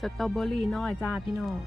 สตรอเบอรี่น้อยจ้าพี่น้อง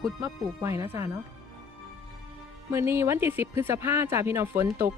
ขุดมาปลูกไว้นะจ้าเนาะเมื่อนี้วันที่สิบพฤษภาจ้าพี่น้องฝนตก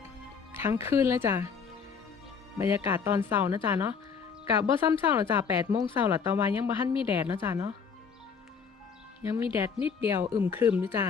ทั้งคืนแล้วจ้าบรรยากาศตอนเช้านะจ้าเนาะกะบ่ซ้ำเช้าหรอจ้าแปดโมงเช้าหรอตะวันยังบ่ทันมีแดดนะจ้าเนาะยังมีแดดนิดเดียวอึมครึมอยู่จ้า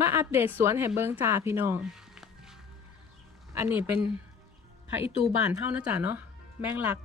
มาอัปเดตสวนให้เบิงจ้าพี่น้อง อันนี้เป็นผักอีตูบานเท่านะจ้าเนาะแมงลัก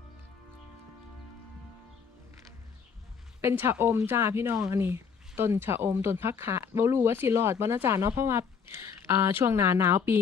เป็นชะอมจ้าพี่น้องอันนี้ต้นชะอมต้นพักขาบ่รู้ว่าสิรอดบ่นะจ้าเนาะเพราะว่าอ่าช่วงหนาหนาวปี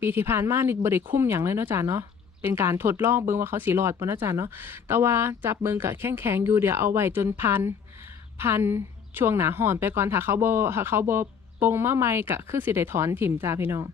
ปีที่ผ่านมานี่บ่ได้คุ้มหยังเลยเนาะจ้าเนาะเป็นการทดลองเบิ่งว่าเขาสิรอดบ่นะจ้าเนาะแต่ว่าจับเบิ่งก็แข็งแข็งอยู่เดี๋ยวเอาไว้จนพันพันช่วงหนาห่อนไปก่อนถ้าเขาบ่ถ้าเขาบ่ปงมาใหม่ก็คือสิได้ถอนถิ่มจ้าพี่น้อง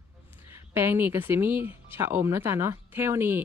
แปลงนี่ก็สิมีชะอมเนาะจ้าเนาะเท่านี่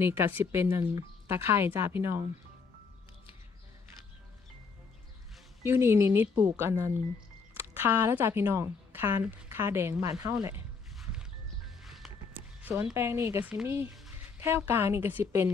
นี่ก็สิเป็นนันตะไคร่จ้าพี่น้อง ยูนี่นี่นิดปลูกอันนั้นคาแล้วจ้าพี่น้องคาคาแดงบานเท่าแหละ สวนแปลงนี่ก็สิมีแถวกลางนี่ก็สิเป็น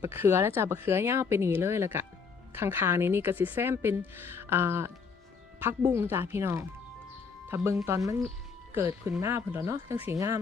บะเขือแล้วจ้าบะเขือยาวไปนี่เลยแล้วก็ข้างๆนี่นี่ก็สิแซมเป็นอ่าพักบุ้งจ้าพี่น้อง ถ้าเบิ่งตอนมันเกิดขึ้นหน้าผลแล้วเนาะจังสีงาม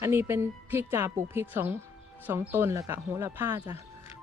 อันนี้เป็นพริกจ้าปลูกพริกสองสองต้นแล้วก็โหระพาจ้า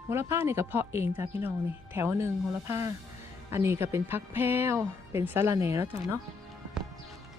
โหระพานี่ก็เพาะเองจ้าพี่น้องนี่แถวหนึ่งโหระพา อันนี้ก็เป็นพักแพ้ว เป็นสะระแหน่แล้วจ้ะเนาะ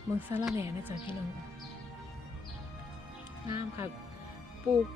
เมืองสะระแหน่นะจ๊ะพี่น้องงามค่ะ ปลูก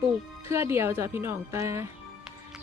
ปลูกเทื่อเดียวจ้ะพี่น้องแต่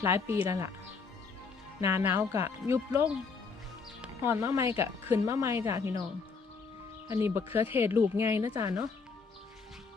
หลายปีแล้วล่ะ หนาหนาวกะ ยุบลงหอนมาใหม่กะขึ้นมาใหม่จ้ะพี่น้อง อันนี้บักเขือเทศลูกไงนะจ๊ะเนาะ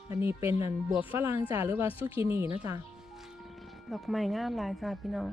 อันนี้เป็นนันบวบฝรั่งจ้ะหรือว่าซุกินีนะจ๊ะ ดอกไม้งามหลายจ้ะพี่น้อง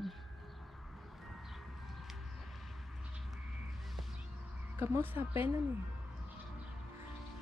กับมกซาเป็นนั่น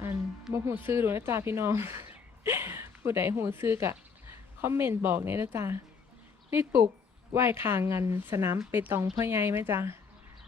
อันบ่หูซื้อดูนะจ๊ะพี่น้อง ผู้ใดหูซื้อกะคอมเมนต์บอกเนี่ยนะจ๊ะนี่ปลูกไหว้คางเงินสนามเปตองพ่อใหญ่ไหมจ๊ะ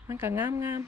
มันก็งามงาม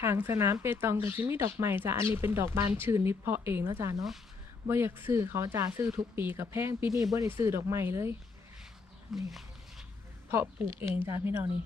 ทางสนามเปตองก็จะมีดอกไม้จ้ะอันนี้เป็นดอกบานชื่นนี่เพาะเองเนาะจ๊ะเนาะบ่อยากซื้อเขาจ้ะซื้อทุกปีกับแพงปีนี้บ่ได้ซื้อดอกไม้เลยนี่เพาะปลูกเองจ้ะพี่น้องนี่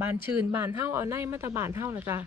บานชื่นบานเท่าเอาในมาตรบานเท่าละจ้ะ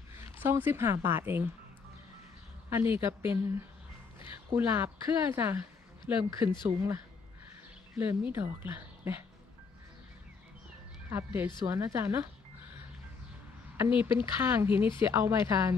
ซองสิบห้าบาทเอง อันนี้ก็เป็นกุหลาบเครือจ้ะเริ่มขึ้นสูงละเริ่มมีดอกละเนี่ยอัปเดตสวนนะจ๊ะเนาะอันนี้เป็นข้างที่นี่เสียเอาไว้ทาน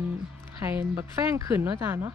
ให้บักแฟ้งขึ้นเนาะจ้ะเนาะ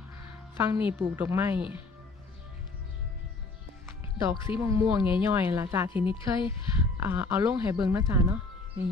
ฟังนี่ปลูกดอกไม้ดอกสีม่วงๆย่อยๆละจ้ะที่นิดเคยเอาลงให้เบิ่งนะจ้ะเนาะนี่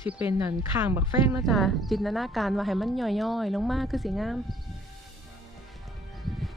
สิเป็นนั่นข้างบักแฟงนะจ๊ะจินตนาการว่าให้มันย่อยๆลงมากคือสีงาม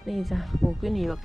นี่จ้ะปลูกอยู่นี่บัก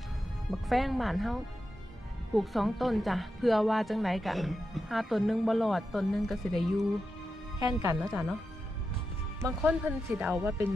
บักแฟงบ้านเฮาปลูกสองต้นจ้ะเพื่อว่าจังไหนกันถ้าต้นหนึงบ่รอดต้นหนึงก็สิได้อยู่แค่นกันนะจ้ะเนาะบางคนเพิ่นสิเดาว่าเป็น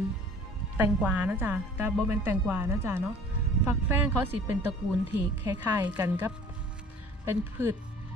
แตงกวานะจ๊ะแต่บ่เป็นแตงกวานะจ๊ะเนาะฟักแฟงเขาสิเป็นตระกูลที่คล้ายๆกันกับเป็นพืช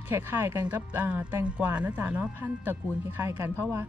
คล้ายๆกันกับแตงกวานะจ๊ะเนาะพันธุ์ตระกูลคล้ายๆกัน เพราะว่า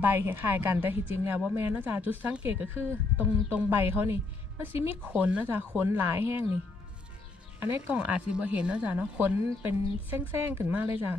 ใบคล้ายๆกันแต่ที่จริงแล้วว่าแม่นะจ๊ะจุดสังเกตก็คือตรงตรงใบเขานี่มันสิมีขนนะจ๊ะขนหลายแห้งนี่ อันนี้กล่องอาจสิบ่เห็นนะจ๊ะเนาะขนเป็นแส้งๆขึ้นมากเลยจ้ะ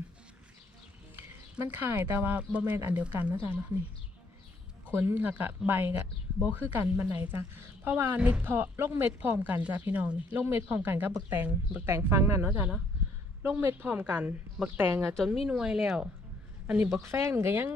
มันคล้ายแต่ว่าบ่แม่นอันเดียวกันนะจ๊ะเนาะนี่ขนแล้วก็ใบก็บ่คือกันบันไหนจ้ะ เพราะว่านิดเพาะลงเม็ดพร้อมกันจ้ะพี่น้องลงเม็ดพร้อมกันกับบักแตงบักแตงฟังนั่นเนาะจ้ะเนาะ ลงเม็ดพร้อมกัน บักแตงอะจนมีหน่วยแล้ว อันนี้บักแฟงก็ยัง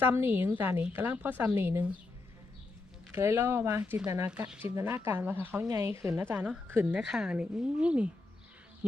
ซ้ำหนีนึงจ้านี่กำลังพอซ้ำหนีนึงก็เลยล่อว่าจินตนาการจินตนาการว่าถ้าเขาใหญ่ขึ้นนะจ้าเนาะขึ้นในคางนี่นี่นี่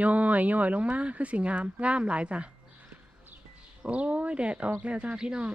ย่อยย่อยลงมาคือสีงามงามหลายจ้ะโอ้ยแดดออกแล้วจ้าพี่น้อง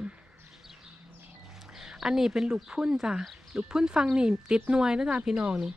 อันนี้เป็นลูกพุ่นจ้ะลูกพุ่นฟังนี่ติดนวยนะจ้าพี่น้องนี่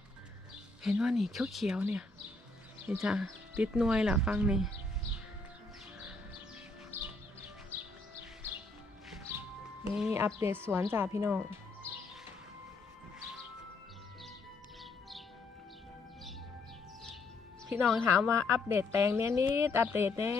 เห็นว่านี่เขียวๆเนี่ย นี่จ้ะติดนวยละฟังนี่นี่อัปเดตสวนจ้าพี่น้องพี่น้องถามว่าอัปเดตแตงเนี่ยนิดอัปเดตแน่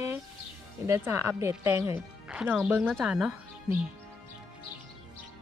เดี๋ยวจะอัปเดตแตงให้พี่น้องเบิ้งนะจ้าเนาะนี่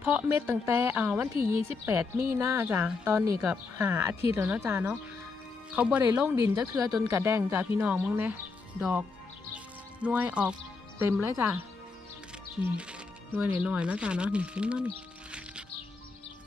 เพาะเม็ดตั้งแต่วันที่ 28 มีหน้าจ้ะตอนนี้กับหาอาทิตย์แล้วนะจ้าเนาะ เขาบ่ได้ลงดินจักเทือจนกระแดงจ้ะพี่น้องมึงน่ดอกน่วยออกเต็มเลยจ้ะนี่หน่วยหน่อยๆเนาะจ้ะเนาะนี่เห็นมั้นี่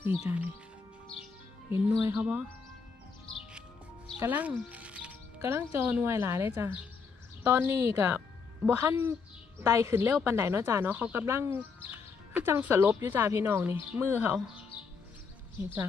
นี่จ้ะนี่เห็นน่วยเขาบ่กำลังกำลังโจหน่วยหลายเลยจ้ะตอนนี้กับบ่ทันไตขึ้นเร็วปันไดเนาะจ้ะเนาะเขากำลังคือจังสลบอยู่จ้ะพี่น้องนี่มือเขานี่จ้ะ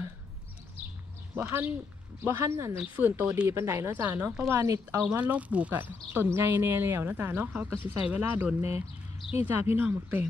บ่ทัน บ่ทันนั่นนะฟื้นตัวดีปานใดเนาะจ้าเนาะเพราะว่านี่เอามาลบบุกอะต้นใหญ่แน่แล้วเนาะจ้าเนาะเขาก็สิใช้เวลาโดนแน่นี่จ้าพี่น้องมักแตง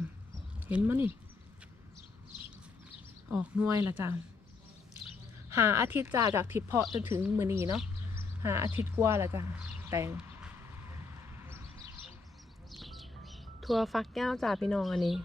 เห็นมั้นี่ ออกน่วยละจ้าหาอาทิตย์จ้าจากทิพเพาะจนถึงมือนี้เนาะหาอาทิตย์กว่าละจ้าแตงทั่วฟักแก้วจ้าพี่น้องอันนี้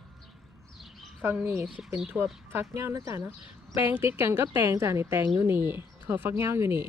ฟังนี่สิเป็นทั่วฟักแก้วนะจ้าเนาะแปลงติดกันก็แตงจ้ะนี่แตงอยู่นี่ ถั่วฟักเหย้าอยู่นี่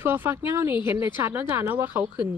ถั่วฟักเหย้านี่เห็นได้ชัดนะจ้ะเนาะว่าเขาขึ้น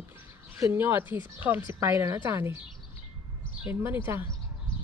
ขึ้นยอดที่พร้อมสิไปแล้วนะจ้ะนี่ เห็นมั้ยนี่จ้ะ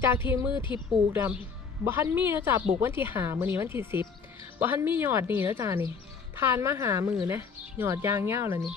จากที่มือที่ปลูกดำบ่ทันมีเนะจ้ะปลูกวันที่หามื้อนี้วันที่สิบบ่ทันมี่ยอดนี่นะจ้ะนี่ผ่านมาหามือนะยอดยางเหย้าแล้วนี่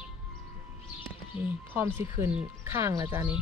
นี่พร้อมสิขึ้นข้างแล้วจ้ะนี่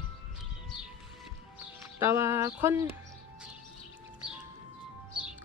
แต่ว่าคน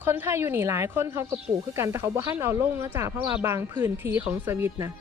คนไทยอยู่นี่หลายคนเขาก็ปลูกคือกันแต่เขาบ่ทันเอาลงนะจ๊ะเพราะว่าบางพื้นที่ของสวิตนะ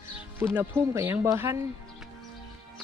อุณหภูมิก็ยังบ่ทัน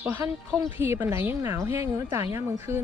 บ่ทันคงทีปานใดยังหนาวแห้งอยู่นะจ๊ะย่ามเมืองขึ้น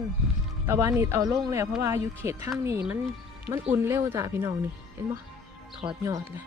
แต่ว่านิดเอาลงแล้วเพราะว่าอยู่เขตทางนี้มันมันอุ่นเร็วจ้ะพี่น้องนี่เห็นบ่ถอดยอดเลย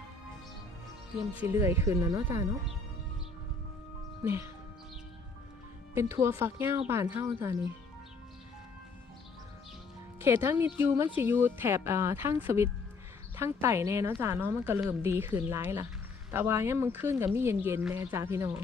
เตรียมสิเลื่อยขึ้นแล้วเนาะจ้ะเนาะเนี่ยเป็นทัวฟักเหย้าบานเฮาจ้ะนี่เขตทั้งนิดยูมันสิยูแถบอ่าทั้งสวิต ทั้งไต่แน่นะจ้าเนาะมันก็เริ่มดีขึ้นร้ายล่ะ แต่ว่าเนี่ยมันขึ้นกับมีเย็นๆแน่จ้าพี่น้อง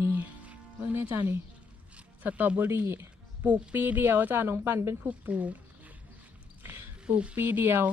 นี่เบิ่งแน่จ้านี่ สตรอเบอรี่ ปลูกปีเดียวจ้าน้องปันเป็นผู้ปลูก ปลูกปีเดียว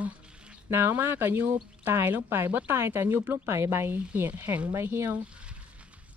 หนาวมากก็ยุบตายลงไปบ่ตายจะยุบลงไปใบเหี่ยแห้งใบเหี่ยว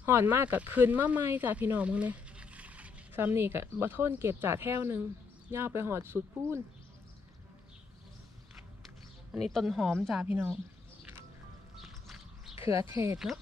ห่อนมากก็ขึ้นมาใหม่จ้าพี่น้องมึงเนี่ยซ้ำนี่ก็บ่ทนเก็บจ่าแถวหนึงย่าไปหอดสุดพูน อันนี้ต้นหอมจ้าพี่น้องเขือเทศเนาะ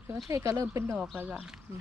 เขือเทศก็เริ่มเป็นดอกแล้วจ้ะนี่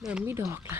เริ่มมีดอกละ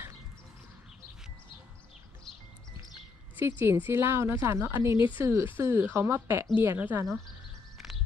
ซี่จีนซี่เล่าวเนาะจ้ะเนาะอันนี้นี่สื่อสื่อเขามาแปะเบียร์เนาะจ้ะเนาะ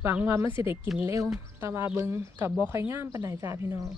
หวังว่ามันสิได้กินเร็ว แต่ว่าเบิงกับบอค่อยงามปานใดจ้าพี่น้อง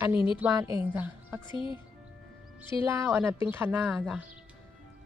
อันนี้นิดวานเองจ้ะฟักซี่ซีลาวอันนั้นเป็นคานาจ้ะ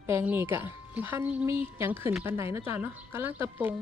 แปลงนี้กะ พันมีหยังขึ้นปันไดนะจ๊ะเนาะกำลังตะปง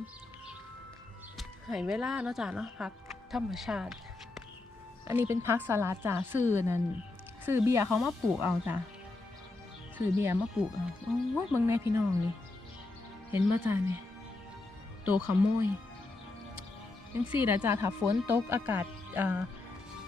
หายเวลาเนาะจ๊ะเนาะพักธรรมชาติ อันนี้เป็นพักสลัดจ้ะซื้อนั่นซื้อเบียร์เขามาปลูกเอาจ้ะซื้อเบียร์มาปลูกเอาโอ้ยเบิ่งแน่พี่น้องนี่เห็นบ่จ้ะเนี่ยโตวขโมยยังสี่นะจ้ะถ้าฝนตกอากาศอ่า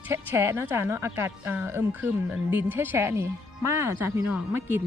แฉะแฉะเนาะจ้ะเนาะอากาศอ่าเอิ่มครึมอันดินแฉะแฉะนี่ มาจ้ะพี่น้องมากิน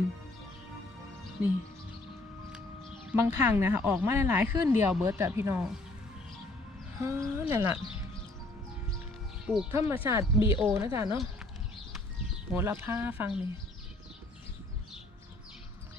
นี่ บางครั้งนะคะออกมาหลายๆขึ้นเดียวเบิร์ดแต่พี่น้องฮนั่นแหละปลูกธรรมชาติ BO นะจ๊ะเนาะโหระพาฟังนี่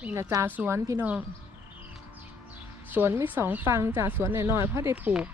นี่ละจ่าสวนพี่น้อง สวนมีสองฟังจ่าสวนหน่อยๆเพราะได้ปลูก